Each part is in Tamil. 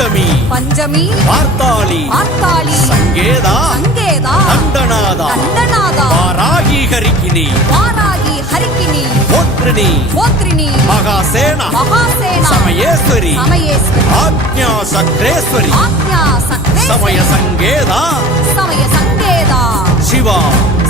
பஞ்சமி. பஞ்சமி. பார்த்தாளி. ஆத்தாளி சங்கேதா. சங்கேதா. கண்டநாதா கண்டநாதா வாராகி ஹரிக்கினி. வாராகி ஹரிக்கினி. போத்ரிணி போத்ரிணி மகாசேனா. மகாசேனா. சமயேஸ்வரி. சமயேஸ்வரி. ஆக்ஞா சக்ரேஸ்வரி. ஆக்ஞா சக்ரே சமய சங்கேதா. சமய சங்கேதா. சிவா.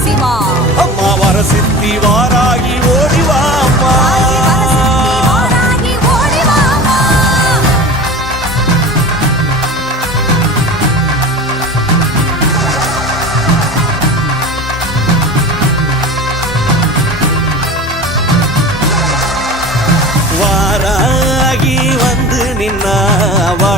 சிவா. அம்மா வர சித்தி வாராகி ஓடிவா அம்மா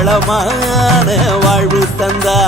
வளமான வாழ்வு தந்தா.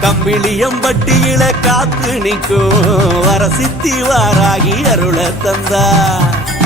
கம்பிளியம் பட்டியில காத்து நிற்கும். வர சித்தி வாராகி அருள தந்தா.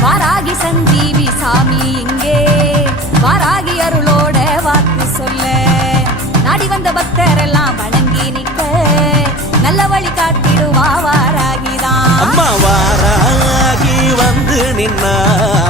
வாராகி சஞ்சீவி சாமி இங்கே. வாராகி அருளோட வாக்கு சொல்ல. நாடி வந்த பக்தரெல்லாம் வணங்கி நிற்க. நல்ல வழி காட்டிடுவா வாராகிதான் அம்மா வாராகி வந்து நின்னா.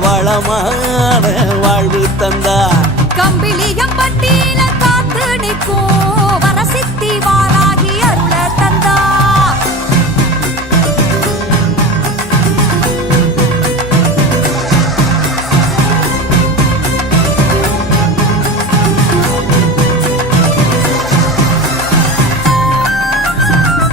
வளமான வாழ்வு தந்தா. கம்பிளியம் பட்டியில காத்து நிற்கும். வரசித்தி வாராகி அருள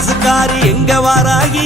மனசுக்காரி எங்க வாராகி?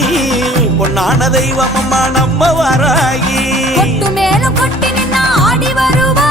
பொன்னான தெய்வம் அம்மா நம்ம வாராகி. கொட்டு மேலும் கொட்டி நின்னா ஆடி வருவா.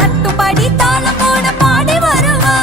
தட்டுப்படி தாளம் போட பாடி வருவா.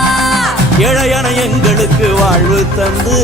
ஏழையான எங்களுக்கு வாழ்வு தந்து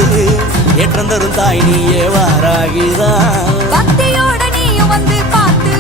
ஏற்றம் தரும் தாய் நீயே வாராகிதான். பக்தியோட நீயும் வந்து பார்த்து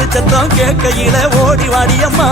பாட்டு சத்தம் கேட்கையில ஓடி வாடியம்மா.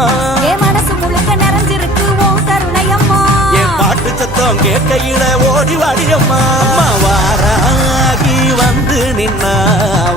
என் மனசு முழுக்க நிறைஞ்சிருக்கு ஓம் கருணையம்மா. என் பாட்டு சத்தம் கேட்கையில ஓடி வாடியம்மா. அம்மா வாராகி வந்து நின்னா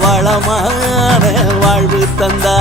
வளமான வாழ்வு தந்தா.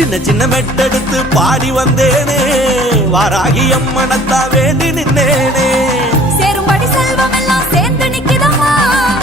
சின்ன சின்ன மெட்டெடுத்து பாடி வந்தேனே. வாராகி அம்மனத்தா வேண்டி நின்னேனே. சேரும்படி செல்வம் எல்லாம் சேர்ந்து நிக்குதம்மா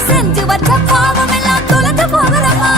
செஞ்சு வச்ச பாவம் எல்லாம் தொலைஞ்சு போகுதம்மா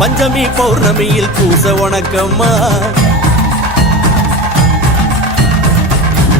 பஞ்சமி பௌர்ணமியில் பூச உனக்கம்மா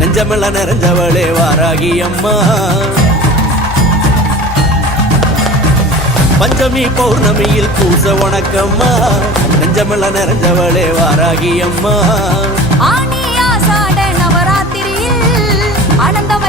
நெஞ்சமெல்ல நிறைஞ்சவளே வாராகி அம்மா. பஞ்சமி பௌர்ணமியில் பூச உனக்கம்மா நெஞ்சமெல்ல நிறைஞ்சவளே வாராகி அம்மா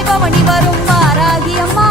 பவனி வரும் வாராகி அம்மா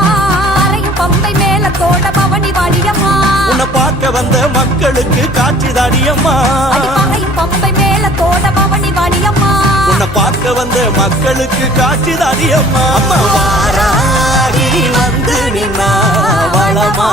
பம்பை மேலத்தோட பவனி வாடியம்மா உன்னை பார்க்க வந்த மக்களுக்கு காட்சி தாடியம்மா. பம்பை மேலத்தோட பவனி வாடியம்மா உன்னை பார்க்க வந்த மக்களுக்கு காட்சி தாடியம்மா. அம்மா வாராகி வந்து நின்னா தந்தா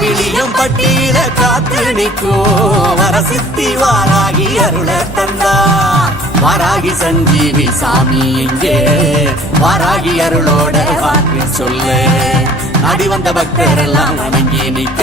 கம்பிளியம் பட்டியில காத்து நிற்கும் வரசித்தி வாராகி அருள தந்தா. வாராகி சஞ்சீவி சாமி இங்கே வாராகி அருளோட வாக்கு சொல்லு. அடி வந்த பக்தர் எல்லாம் வணங்கி நிக்க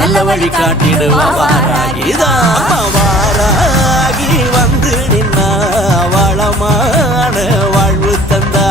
நல்ல வழி காட்டிடுவா வாராகிதான் வாராகி வந்து நின்னா வளமான வாழ்வு தந்தா.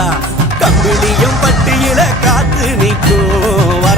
கம்பிளியும் பட்டியில காத்து நிற்கும்.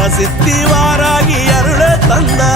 சித்தி வாராகி அருள தந்தா